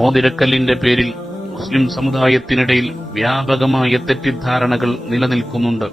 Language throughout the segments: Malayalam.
മോതിരക്കല്ലിന്റെ പേരിൽ മുസ്ലിം സമുദായത്തിനിടയിൽ വ്യാപകമായ തെറ്റിദ്ധാരണകൾ നിലനിൽക്കുന്നുണ്ട്.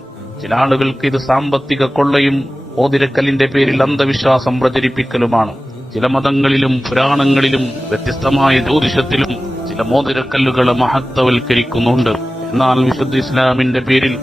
ചില ആളുകൾക്ക് ഇത് സാമ്പത്തിക കൊള്ളയും മോതിരക്കല്ലിന്റെ പേരിൽ അന്ധവിശ്വാസം പ്രചരിപ്പിക്കലുമാണ്. ചില മതങ്ങളിലും പുരാണങ്ങളിലും വ്യത്യസ്തമായ ജ്യോതിഷത്തിലും ചില മോതിരക്കല്ലുകളെ മഹത്വവൽക്കരിക്കുന്നുണ്ട്. എന്നാൽ വിശുദ്ധ ഇസ്ലാമിന്റെ പേരിൽ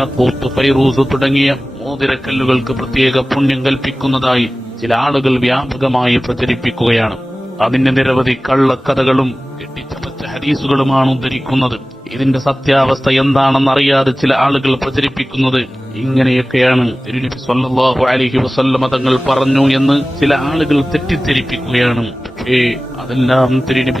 ഫൈറൂസ് തുടങ്ങിയ മോതിരക്കല്ലുകൾക്ക് പ്രത്യേക പുണ്യം കൽപ്പിക്കുന്നതായി ചില ആളുകൾ വ്യാപകമായി പ്രചരിപ്പിക്കുകയാണ്. അതിന്റെ നിരവധി കള്ളക്കഥകളും കെട്ടിച്ചമച്ച ഹരീസുകളുമാണ് ഉദ്ധരിക്കുന്നത്. ഇതിന്റെ സത്യാവസ്ഥ എന്താണെന്നറിയാതെ ചില ആളുകൾ പ്രചരിപ്പിക്കുന്നത് ഇങ്ങനെയൊക്കെയാണ്. തിരുനബി സല്ലാഹു അലൈഹി വസല്ലമ തങ്ങൾ പറഞ്ഞു എന്ന് ചില ആളുകൾ തെറ്റിദ്ധരിപ്പിക്കുകയാണ്. പക്ഷേ അതെല്ലാം തിരുനബി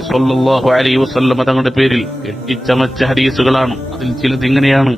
സല്ലല്ലാഹു അലൈ വസല്ലമ തങ്ങളുടെ പേരിൽ കെട്ടിച്ചമച്ച ഹരീസുകളാണ് അതിൽ ചിലത് ഇങ്ങനെയാണ്.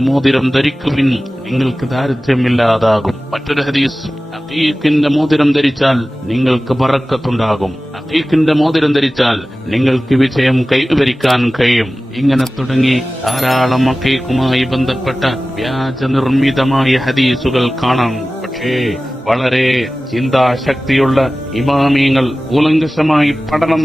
മോതിരം ധരിക്കുവിൻ നിങ്ങൾക്ക് ദാരിദ്ര്യമില്ലാതാകും. മറ്റൊരു ഹദീസ് അഖീഖിന്റെ മോതിരം ധരിച്ചാൽ നിങ്ങൾക്ക് പറക്കത്തുണ്ടാകും അഖീഖിന്റെ മോതിരം ധരിച്ചാൽ നിങ്ങൾക്ക് വിജയം കൈവരിക്കാൻ കഴിയും. ഇങ്ങനെ തുടങ്ങി ധാരാളം അഖീഖുമായി ബന്ധപ്പെട്ട വ്യാജ നിർമ്മിതമായ ഹദീസുകൾ കാണാം. പക്ഷേ വളരെ ചിന്താശക്തിയുള്ള ഇമാമിയങ്ങൾ കൂലങ്കശമായി പഠനം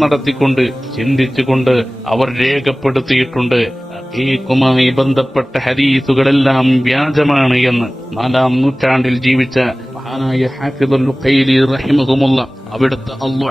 നടത്തിക്കൊണ്ട് ചിന്തിച്ചുകൊണ്ട് അവർ രേഖപ്പെടുത്തിയിട്ടുണ്ട്. ഈക്കുമായി ബന്ധപ്പെട്ട ഹദീസുകളെല്ലാം വ്യാജമാണ് എന്ന് നാലാം നൂറ്റാണ്ടിൽ ജീവിച്ച മഹാനായ ഹാഫിദുൽ റഹിമഹുമുള്ള അവിടുത്തെ അള്ളു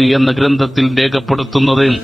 എന്ന ഗ്രന്ഥത്തിൽ രേഖപ്പെടുത്തുന്നത്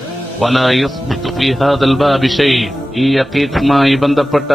ഈ അഖീഖുമായി ബന്ധപ്പെട്ട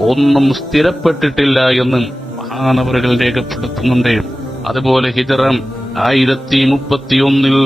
ഒന്നും സ്ഥിരപ്പെട്ടിട്ടില്ല എന്ന് മഹാനവറുകൾ രേഖപ്പെടുത്തുന്നുണ്ട് അതുപോലെ ഹിജറം ആയിരത്തി മുപ്പത്തിയൊന്നിൽ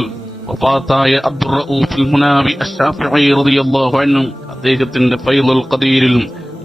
വഫാത്തായ അബ്ദുറഊഫുൽ മുനാവി അഷ്ശാഫിഈ റളിയല്ലാഹു അൻഹു അദ്ദേഹത്തിന്റെ ഫൈലുൽ ഖദീരിൽ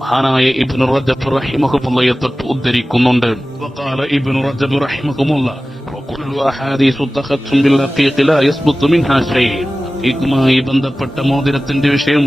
മഹാനായ ഇബ്നു റജബ് റഹിമഹുമുള്ളയെ തൊട്ട് ഉദ്ധരിക്കുന്നുണ്ട് وقال ابن رجب رحمه الله وكل أحاديث اتخذتم بالحقيق لا يثبت منها شيء ഹഖീഖുമായി ബന്ധപ്പെട്ട മോതിരത്തിന്റെ വിഷയം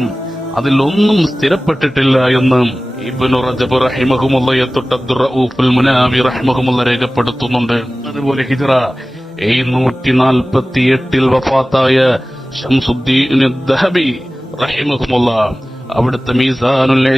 അതിൽ ഒന്നും സ്ഥിരപ്പെട്ടിട്ടില്ല എന്ന് ഇബ്നു രേഖപ്പെടുത്തുന്നുണ്ട്. അതുപോലെ ഹിജ്റ എഴുന്നൂറ്റി വഫാത്തായ ഷംസുദ്ദീൻ അവിടുത്തെ മീസാനുൽ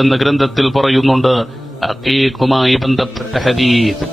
എന്ന ഗ്രന്ഥത്തിൽ പറയുന്നുണ്ട്. അഖീഖുമായി ബന്ധപ്പെട്ട ഹദീസ്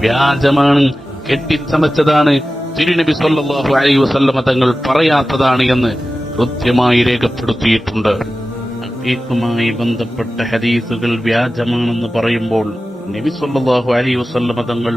വ്യാജമാണ് കെട്ടിച്ചമച്ചതാണ്. തിരുനബി സല്ലല്ലാഹു അലൈഹി വസല്ലമ തങ്ങൾ പറയാത്തതാണ് എന്ന് കൃത്യമായി രേഖപ്പെടുത്തിയിട്ടുണ്ട്. അഖീഖുമായി ബന്ധപ്പെട്ട ഹദീസുകൾ വ്യാജമാണെന്ന് പറയുമ്പോൾ നബി സല്ലാഹു അലി വസല്ലമ തങ്ങൾ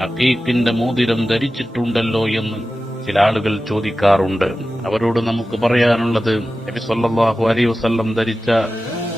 അഖീഖിന്റെ മോതിരം ധരിച്ചിട്ടുണ്ടല്ലോ എന്ന് ചില ആളുകൾ ചോദിക്കാറുണ്ട്. അവരോട് നമുക്ക് പറയാനുള്ളത് നബി സല്ലാഹു അലി വസല്ലം ധരിച്ച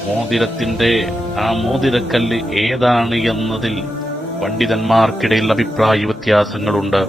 മോതിരത്തിന്റെ ആ മോതിരക്കല്ല് ഏതാണ് എന്നതിൽ പണ്ഡിതന്മാർക്കിടയിൽ അഭിപ്രായ വ്യത്യാസങ്ങളുണ്ട്.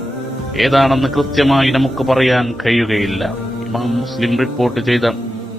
ഏതാണെന്ന് കൃത്യമായി നമുക്ക് പറയാൻ കഴിയുകയില്ല. ഇമാം മുസ്ലിം റിപ്പോർട്ട് ചെയ്ത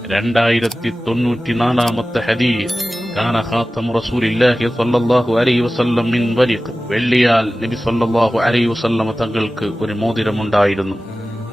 രണ്ടായിരത്തി തൊണ്ണൂറ്റിനാലാമത്തെ ഹദീസ്. കാന ഖാത്തമു റസൂലില്ലാഹി സ്വല്ലല്ലാഹു അലൈഹി വസല്ലം മിൻ വരിഖ് വെള്ളിയാൽ നബി സ്വല്ലല്ലാഹു അലൈഹി വസല്ലമ തങ്ങൾക്ക് ഒരു മോതിരം ഉണ്ടായിരുന്നു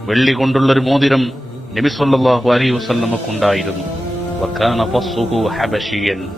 വെള്ളി കൊണ്ടുള്ള ഒരു മോതിരം നബി സ്വല്ലല്ലാഹു അലൈഹി വസല്ലമക്കുണ്ടായിരുന്നു. വക്കാന ഫസ്സുഹു ഹബശിയൻ.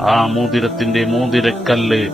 ആ മോതിരത്തിന്റെ മോതിരക്കല്ല്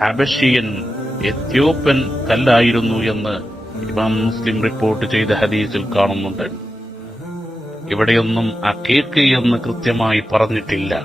ഹബഷിയൻ എത്യോപ്യൻ കല്ലായിരുന്നു എന്ന് ഇമാം മുസ്ലിം റിപ്പോർട്ട് ചെയ്ത ഹദീസിൽ കാണുന്നുണ്ട്. ഇവിടെയൊന്നും അക്കേക്ക് എന്ന് കൃത്യമായി പറഞ്ഞിട്ടില്ല.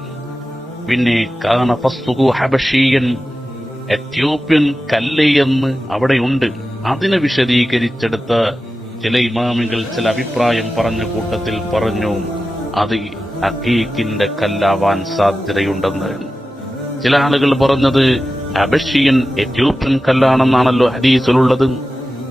പിന്നെ കാന ഫസ്തുഹു ഹബഷീയൻ എത്യോപ്യൻ കല്ല് എന്ന് അവിടെയുണ്ട്. അതിനെ വിശദീകരിച്ചെടുത്ത ചില ഇമാമികൾ ചില അഭിപ്രായം പറഞ്ഞ കൂട്ടത്തിൽ പറഞ്ഞു അത് അക്കീക്കിന്റെ കല്ലാവാൻ സാധ്യതയുണ്ടെന്ന്. ചില ആളുകൾ പറഞ്ഞത് അബഷിയൻ എത്യോപ്യൻ കല്ലാണെന്നാണല്ലോ ഹദീസിലുള്ളത്.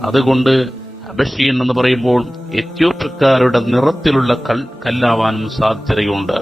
അതുകൊണ്ട് അബഷിയൻ എന്ന് പറയുമ്പോൾ എത്യോപ്യക്കാരുടെ നിറത്തിലുള്ള കൽ കല്ലാവാനും സാധ്യതയുണ്ട്.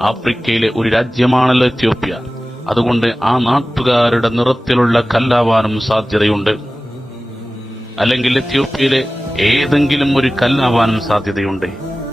ആഫ്രിക്കയിലെ ഒരു രാജ്യമാണല്ലോ എത്യോപ്യ. അതുകൊണ്ട് ആ നാട്ടുകാരുടെ നിറത്തിലുള്ള കല്ലാവാനും സാധ്യതയുണ്ട്. അല്ലെങ്കിൽ എത്യോപ്യയിലെ ഏതെങ്കിലും ഒരു കല്ലാവാനും സാധ്യതയുണ്ട്.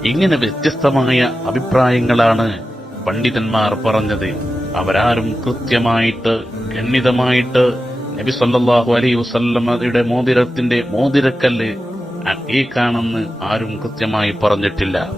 ഇങ്ങനെ വ്യത്യസ്തമായ അഭിപ്രായങ്ങളാണ് പണ്ഡിതന്മാർ പറഞ്ഞത്. അവരാരും കൃത്യമായിട്ട് ഖണ്ഡിതമായിട്ട് നബി സല്ലാഹു അലൈ വസല്ലമയുടെ മോതിരത്തിന്റെ മോതിരക്കല്ല് അക്കീക്കാണെന്ന് ആരും കൃത്യമായി പറഞ്ഞിട്ടില്ല.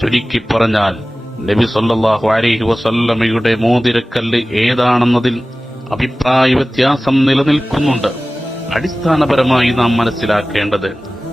ചുരുക്കി പറഞ്ഞാൽ നബി സല്ലല്ലാഹു അലൈഹി വസല്ലമയുടെ മോതിരക്കല്ല് ഏതാണെന്നതിൽ അഭിപ്രായ വ്യത്യാസം നിലനിൽക്കുന്നുണ്ട്. അടിസ്ഥാനപരമായി നാം മനസ്സിലാക്കേണ്ടത്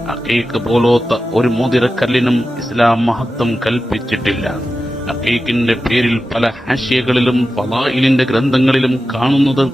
അക്കീക്ക് പോലോത്ത ഒരു മോതിരക്കല്ലിനും ഇസ്ലാം മഹത്വം കൽപ്പിച്ചിട്ടില്ല. അക്കീക്കിന്റെ പേരിൽ പല ഹാഷ്യകളിലും ഫലായിലിന്റെ ഗ്രന്ഥങ്ങളിലും കാണുന്നത്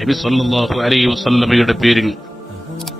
നബി സല്ലല്ലാഹു അലൈഹി വസല്ലമയുടെ പേരിൽ.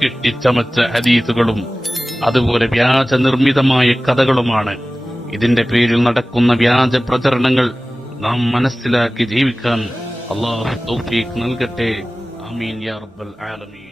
കെട്ടിച്ചമച്ച ഹദീസുകളും അതുപോലെ വ്യാജ നിർമ്മിതമായ കഥകളുമാണ്. ഇതിന്റെ പേരിൽ നടക്കുന്ന വ്യാജ പ്രചരണങ്ങൾ നാം മനസ്സിലാക്കി ജീവിക്കാൻ അള്ളാഹു തൗഫീഖ് നൽകട്ടെ. അമീൻ യാ റബ്ബൽ ആലമീൻ.